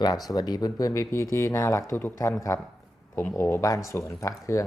กราบสวัสดีเพื่อนๆพี่ๆที่น่ารักทุกๆท่านครับ ผมโอบ้านสวนพระเครื่อง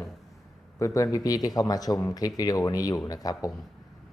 เพื่อนๆพี่ๆที่เข้ามาชมคลิปวิดีโอนี้อยู่นะครับผม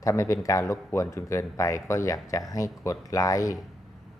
ถ้าไม่เป็นการรบกวนจนเกินไป ก็อยากจะให้กดไลค์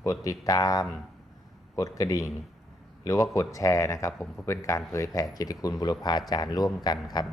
กดติดตาม กดกระดิ่ง หรือว่ากดแชร์นะครับ ผมเพื่อเป็นการเผยแผ่กิตติคุณบุรพาจารย์ร่วมกันครับ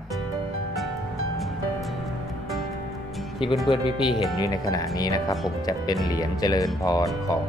ที่เพื่อนๆพี่ๆเห็นอยู่ในขณะนี้นะครับ ผมจะเป็นเหรียญเจริญพรของ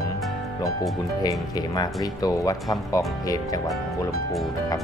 หลวงปู่บุญเพ็งเขมาปริโต วัดถ้ำกองเพนจังหวัดหนองบัวลำพูนะครับ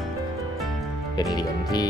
เป็นเหรียญที่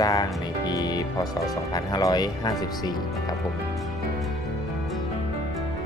สร้างในปีพศ 2554 นะครับผม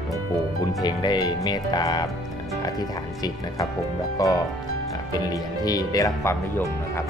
หลวงปู่บุญเพ็งได้เมตตาอธิษฐานจิตนะครับผมแล้วก็เป็นเหรียญที่ได้รับความนิยมนะครับ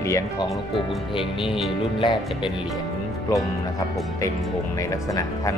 เหรียญของหลวงปู่บุญเพ็งนี่รุ่นแรกจะเป็นเหรียญกลมนะครับ ผมเต็มวงในลักษณะท่าน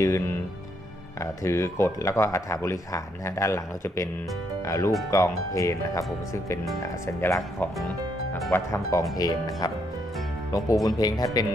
ยืน ถือกฎแล้วก็อัฐบริขารนะฮะด้านหลังเราจะเป็นรูปกลองเพลนนะครับผมซึ่งเป็นสัญลักษณ์ของวัดถ้ำกลองเพลนนะครับหลวงปู่บุญเพ็งท่านเป็น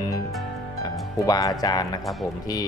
ครูบาอาจารย์นะครับผมที่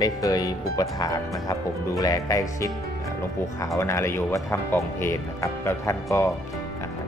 ได้เคยอุปถากนะครับ ผมดูแลใกล้ชิดหลวงปู่ขาวนารโยวัดถ้ำกองเพลนนะครับแล้วท่านก็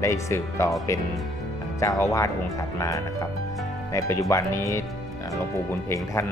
ได้สืบต่อเป็นเจ้าอาวาสองค์ถัดมานะครับ ในปัจจุบันนี้หลวงปู่บุญเพ็งท่าน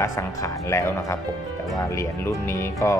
ละสังขารแล้วนะครับผมแต่ว่าเหรียญรุ่นนี้ก็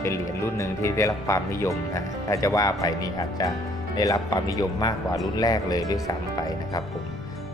เป็นเหรียญรุ่นหนึ่งที่ได้รับความนิยมนะถ้าจะว่าไปนี่อาจจะได้รับความนิยมมากกว่ารุ่นแรกเลยด้วยซ้ำไปนะครับผม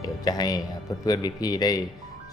เดี๋ยวจะให้เพื่อนๆพี่ๆได้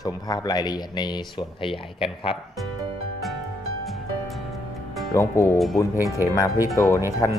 ชมภาพรายละเอียดในส่วนขยายกันครับหลวงปู่บุญเพ็งเขมาพริโตนี่ท่าน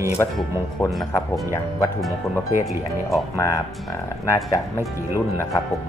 มีวัตถุมงคลนะครับ ผมอย่างวัตถุมงคลประเภทเหรียญนี่ออกมาน่าจะไม่กี่รุ่นนะครับผม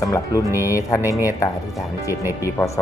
สำหรับรุ่นนี้ท่านได้เมตตาอธิษฐานจิตในปีพศ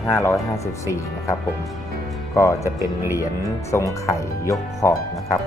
2554 นะครับผมก็จะเป็นเหรียญทรงไข่ยกขอบนะครับ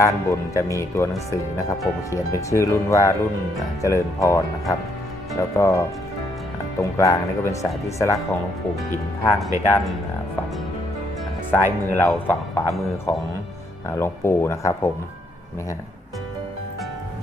ด้านบนจะมีตัวหนังสือนะครับ ผมเขียนเป็นชื่อรุ่นว่ารุ่นเจริญพรนะครับ แล้วก็ตรงกลางนี่ก็เป็นสายที่สลักของหลวงปู่หินข้างไปด้านฝั่งซ้ายมือเราฝั่งขวามือของหลวงปู่นะครับผมนี่ฮะ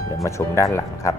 เดี๋ยวมาชมด้านหลังครับ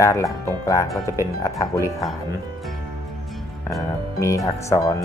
ด้านหลังตรงกลางก็จะเป็นอัฐบริขารอ่ามีอักษร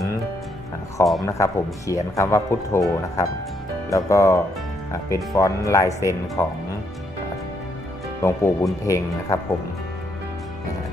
ขอมนะครับผมเขียนคำว่าพุทโธนะครับ แล้วก็เป็นฟอนต์ลายเซ็นของหลวงปู่บุญเพ็งนะครับผม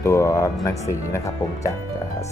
ตัวหนังสือนะครับผมจาก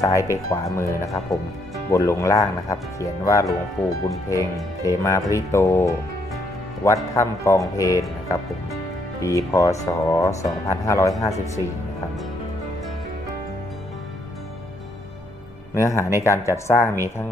ซ้ายไปขวามือนะครับ ผมบนลงล่างนะครับ เขียนว่าหลวงปู่บุญเพ็งเทมาพริโต วัดถ้ำกองเพนนะครับผม ปีพศ 2554 นะครับ เนื้อหาในการจัดสร้างมีทั้ง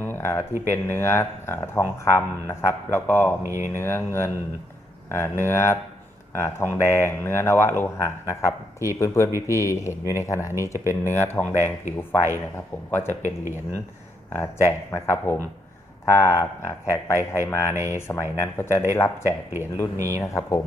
ที่เป็นเนื้ออทองคำนะครับ แล้วก็มีเนื้อเงินเนื้อทองแดง เนื้อนวโลหะนะครับ ที่เพื่อนๆพี่ๆเห็นอยู่ในขณะนี้จะเป็นเนื้อทองแดงผิวไฟนะครับ ผมก็จะเป็นเหรียญแจกนะครับผมถ้าแขกไปใครมาในสมัยนั้นก็จะได้รับแจกเหรียญรุ่นนี้นะครับผม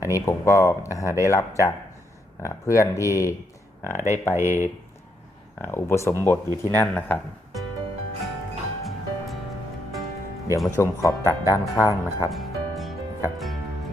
อันนี้ผมก็ได้รับจากเพื่อนที่ได้ไปอุปสมบทอยู่ที่นั่นนะครับ เดี๋ยวมาชมขอบตัดด้านข้างนะครับครับ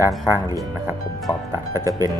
ด้านข้างเหรียญนะครับ ผมขอบตัดก็จะเป็น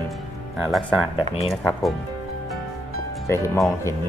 ลักษณะแบบนี้นะครับ ผมจะเห็นมองเห็น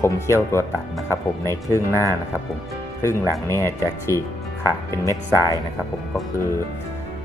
คมเขี้ยวตัวตัดนะครับ ผมในครึ่งหน้านะครับ ผมครึ่งหลังเนี่ยจะฉีกขาดเป็นเม็ดทรายนะครับ ผมก็คือ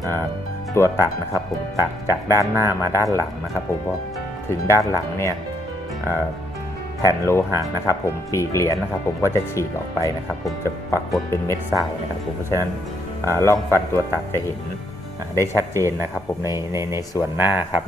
อ ตัวตัดนะครับ ผมตัดจากด้านหน้ามาด้านหลังนะครับ ผมพอถึงด้านหลังเนี่ยแผ่นโลหะนะครับ ผมปีกเหรียญนะครับ ผมก็จะฉีกออกไปนะครับ ผมจะปรากฏเป็นเม็ดทรายนะครับ ผมเพราะฉะนั้นอ่าล่องฟันตัวตัดจะเห็นได้ชัดเจนนะครับ ผมในในในส่วนหน้าครับ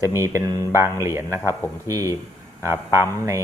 จะมีเป็นบางเหรียญนะครับ ผมที่ปั๊มใน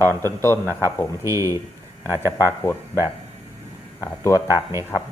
ตอนต้นๆนะครับ ผมที่จะปรากฏแบบตัวตัดนี่ครับ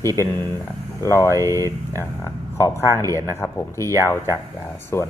ที่เป็น รอยอขอบข้างเหรียญนะครับ ผมที่ยาวจากส่วน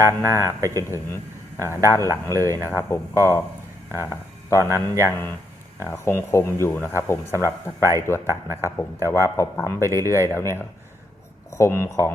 ด้านหน้าไปจนถึงด้านหลังเลยนะครับ ผมก็ตอนนั้นยังคงคมอยู่นะครับผมสำหรับตะไคร้ตัวตัดนะครับ ผมแต่ว่าพอปั๊มไปเรื่อย ๆ แล้วเนี่ยคมของ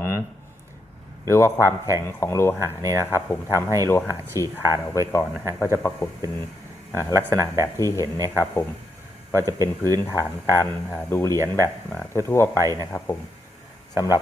หรือว่าความแข็งของโลหะเนี่ยนะครับ ผมทำให้โลหะฉีกขาดออกไปก่อนนะฮะก็จะปรากฏเป็นลักษณะแบบที่เห็นนี่ยครับผม ก็จะเป็นพื้นฐานการดูเหรียญแบบทั่ว ๆ ไปนะครับผมสำหรับ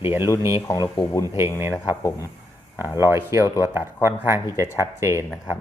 เหรียญรุ่นนี้ของหลวงปู่บุญเพ็งเนี่ยนะครับ ผมอรอยเขี้ยวตัวตัดค่อนข้างที่จะชัดเจนนะครับ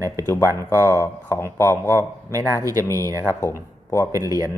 ในปัจจุบันก็ของปลอมก็ไม่น่าที่จะมีนะครับผมเพราะว่าเป็นเหรียญ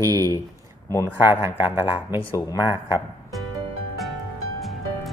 ที่มูลค่าทางการตลาดไม่สูงมากครับ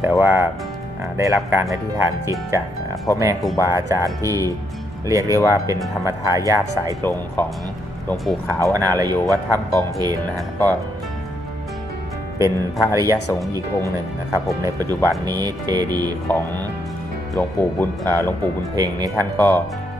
แต่ว่าได้รับการอธิษฐานจิตจากอ่าพ่อแม่ครูบาอาจารย์ที่ เรียกได้ว่าเป็นธรรมทายาทสายตรงของหลวงปู่ขาวอนาลโยวัดถ้ำกองเพลนะฮะก็เป็นพระอริยสงฆ์อีกองค์หนึ่งนะครับผมในปัจจุบันนี้เจดีย์ของหลวงปู่บุญหลวงปู่บุญเพ็งนี้ท่านก็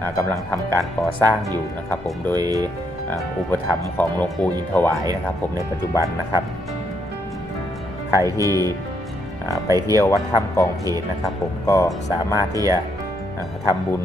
อ่ากำลังทำการก่อสร้างอยู่นะครับผมโดยอุปถัมภ์ของหลวงปู่อินทวายนะครับ ผมในปัจจุบันนะครับ ใครที่ไปเที่ยววัดถ้ำกองเพลนะครับ ผมก็สามารถที่จะอ่าทำบุญ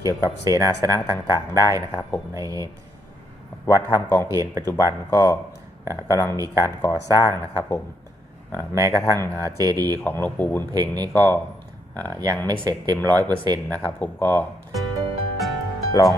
เกี่ยวกับเสนาสนะต่างๆ ได้นะครับผมในวัดถ้ำกองเพลปัจจุบันก็กำลังมีการก่อสร้างนะครับผมแม้กระทั่งเจดีของหลวงปู่บุญเพ็งนี่ก็ยังไม่เสร็จเต็มร้อยเปอร์เซ็นต์นะครับผมก็ลอง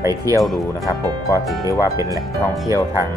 ไปเที่ยวดูนะครับผมก็ถือได้ว่าเป็นแหล่งท่องเที่ยวทาง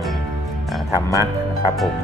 ธรรมะนะครับผม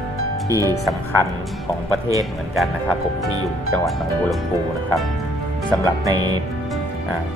ที่สำคัญของประเทศเหมือนกันนะครับ ผมที่อยู่จังหวัดหนองบัวลำพูนะครับสำหรับใน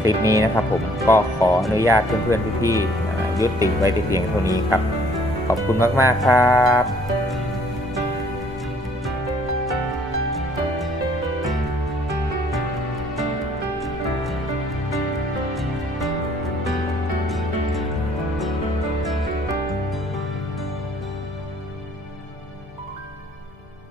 คลิปนี้นะครับผมก็ขออนุญาตเพื่อนๆพี่ๆยุติไว้แต่เพียงเท่านี้ครับ ขอบคุณมากๆครับ